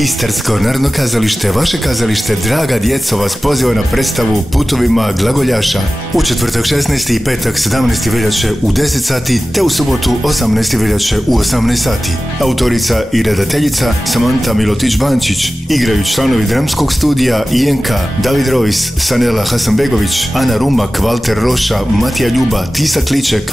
Istarsko narodno kazalište, vaše kazalište, draga djeco, vas poziva na predstavu Putovima glagoljaša. U četvrtak 16. i petak 17. veljače u 10 sati, te u subotu 18. veljače u 18 sati. Autorica i redateljica Samanta Milotić-Bančić. Igraju članovi dramskog studija INK, David Rojs, Sanela Hasanbegović, Ana Rumak, Valter Roša, Matija Ljuba, Tisa Kliček,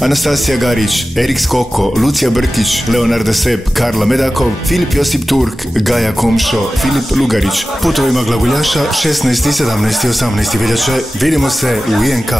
Anastasija Garić, Erik Skoko, Lucija Brkić, Leonarda Sep, Karla Medakov, Filip Josip Turk, Gaja Komšo, Filip Lugarić. Putovima glagoljaša 16. 17. 18. veljače. Vidimo se u INK.